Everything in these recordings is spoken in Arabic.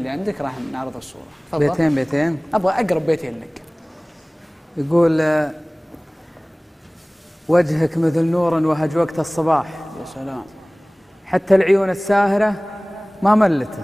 اللي عندك راح نعرض الصورة. تفضل. بيتين بيتين. أبغى أقرب بيتين لك. يقول آه، وجهك مثل نور وهج وقت الصباح. يا سلام. حتى العيون الساهرة ما ملته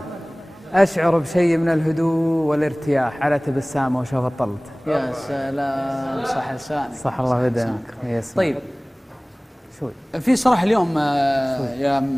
أشعر بشيء من الهدوء والارتياح. على تبسامة وشوف طلته يا سلام. صح لسانك. صح الله بدنك. طيب. شوي. في صراحة اليوم آه، يا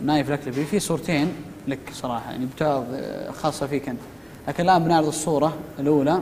نايف الأكلبي في صورتين لك صراحة يعني بتعرض آه، خاصة فيك أنت. لكن الآن بنعرض الصورة الأولى.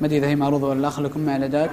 ما أدري إذا هي معروضة ولا لا خليكم مع الإعداد